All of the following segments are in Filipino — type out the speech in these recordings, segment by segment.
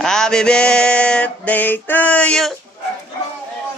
Happy birthday to you.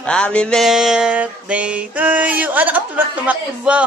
Happy birthday to you. Ah, nakatulak tumakbo.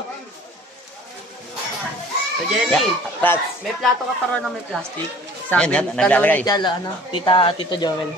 So Jenny, Yeah, Pats. may plato ka para na may plastic. Sa Yan, akin, naglalagay. dalawa ni ano, tita, tito Joel.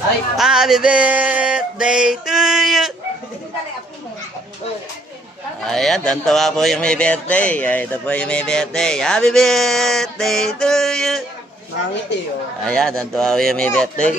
Ay, Happy birthday to you. Ayan, dantawa po yung may birthday. Ay, ito po yung may birthday. Happy birthday to you. mangiti oh. Ayan, dantawa po yung may birthday.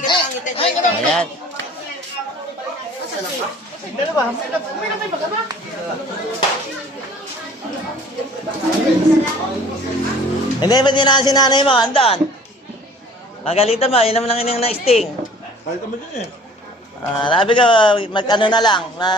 Ayan. Hindi ba din si nanay mo? Andan. Magalitan mo, yun naman ang inyong na-sting. Kahit naman yun eh. Ah, sabi ko, mag-ano na lang, na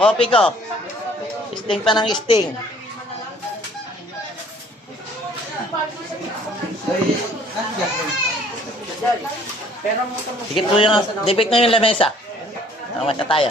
copy ko. Sting pa ng sting. Sige po yung, dipit na yung lamesa. Tama na tayo.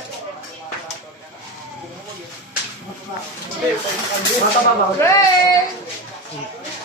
Mataba ba?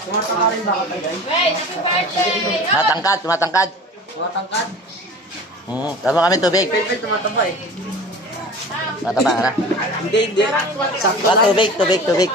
Tumataba rin ba ako tagay? Matangkad, matangkad. Tumatangkad? Hmm, tama kami tubig. Pilpil tumataba eh. Mataba na. Hindi, hindi. Sakto Ah, tubig, tubig, tubig.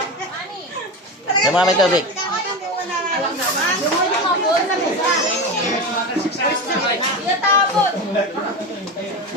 Tama kami tubig.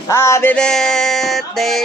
Happy birthday!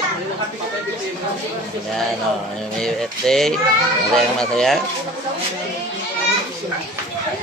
Yan o, yung may birthday. Masaya masaya.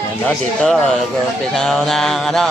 Ano, dito, nag-open na ng ano,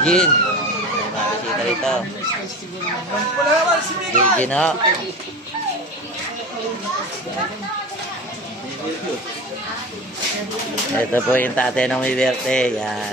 gin. May mga bisita rito. Gin ho. Ito po yung tatay ng birthday. Yan.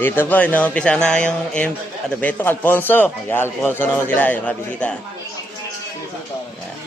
Dito po, inuumpisa na yung, ano ba ito, Alfonso. Mag-Alfonso na po sila, yung mga bisita. Yan.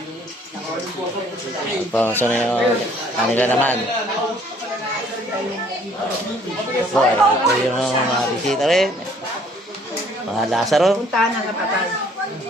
Alfonso na yung kanila naman. Ito po, ito yung mga bisita rin. Mga Lazaro. Puntahan na katatay.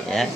Yan.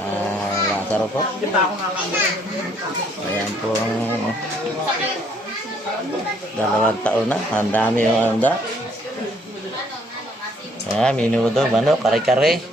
Ah, Lazaro po. Ayan po ang dalawang taon na. Ang dami yung handa. Ayan, minudo, ano, kare-kare.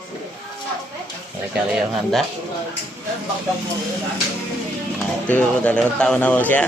Kare-kare yung handa. Ito, dalawang taon na po siya.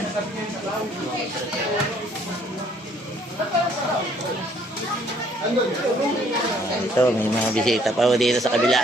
Ito, may mga bisita pa dito sa kabila.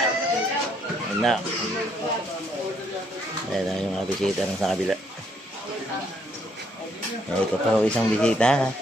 Ano. Ayan na yung mga bisita ng sa kabila. Ay, ito pa isang bisita.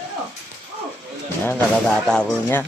Ayan, kakabata po niya.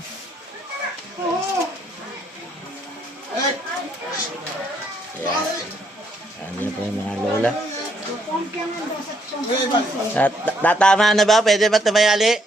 Ayan. Ayan po yung mga lola. At, tatama na ba? Pwede ba tumayali?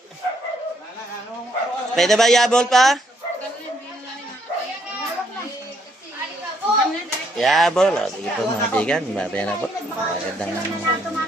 Pwede ba yabol pa? Yabol. O, sige po mga bigan. Babaya na po. Magandang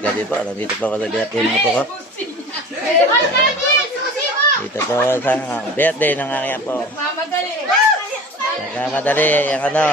gabi po. Nandito po ako sa birthday na po ko. Dito po ako sa birthday ng aking po. Nagkamadali yung ano.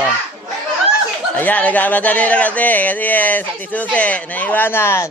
Ayan, nagkamadali na kasi. Kasi eh, sa tisusi, naiwanan.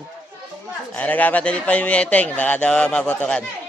Ay, nagkamadali pa yung yeteng. Baka daw mabotokan.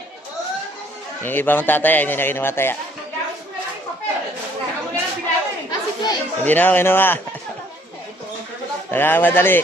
Yung ibang tataya, hindi na kinuha taya. Hindi na ako kinuha. Nagkamadali.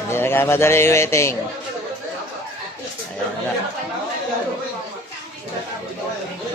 Hindi nagkamadali yung waiting. Ayan na.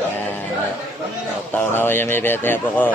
Ayan. Taon na ako yung may birthday po ko.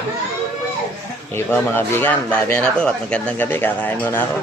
Sige po mga bigan, babi na po at magandang gabi. Kakain muna ako.